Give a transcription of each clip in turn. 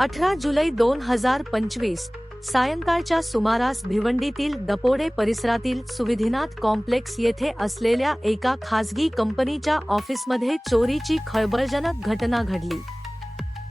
अठरा जुलै दोन हजार पंचवीस सायंकाळच्या सुमारास भिवंडीतील दपोडे परिसरातील सुविधिनाथ कॉम्प्लेक्स येथे असलेल्या एका खासगी कंपनीच्या ऑफिसमध्ये चोरीची खळबळजनक घटना घडली.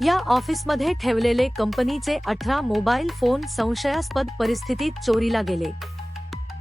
या ऑफिसमध्ये ठेवलेले कंपनीचे अठरा मोबाईल फोन संशयास्पद परिस्थितीत चोरीला गेले.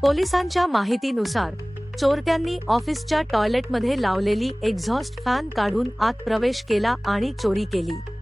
पोलिसांच्या माहितीनुसार चोरट्यांनी ऑफिसच्या टॉयलेटमध्ये लावलेली एक्झॉस्ट फॅन काढून आत प्रवेश केला आणि चोरी केली.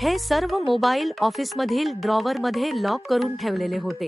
हे सर्व मोबाईल ऑफिसमधील ड्रॉवरमध्ये लॉक करून ठेवलेले होते.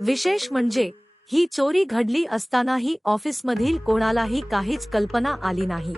विशेष म्हणजे ही चोरी घडली असतानाही ऑफिसमधील कोणालाही काहीच कल्पना आली नाही.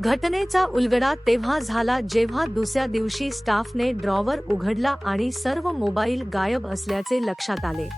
घटनेचा उलगडा तेव्हा झाला जेव्हा दुसऱ्या दिवशी स्टाफने ड्रॉवर उघडला आणि सर्व मोबाईल गायब असल्याचे लक्षात आले.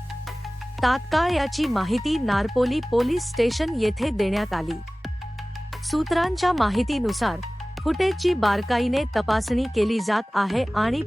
तात्काळ याची माहिती नारपोली पोलीस स्टेशन येथे देण्यात आली. सूत्रांच्या माहितीनुसार फुटेजची बारकाईने तपासणी केली जात आहे आणि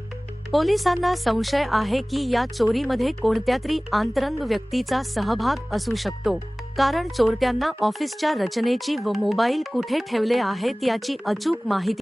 पोलिसांना संशय आहे की या चोरीमध्ये कोणत्या तरी आंतरंग व्यक्तीचा सहभाग असू शकतो. कारण चोरट्यांना ऑफिसच्या रचनेची व मोबाईल कुठे ठेवले आहेत याची अचूक माहिती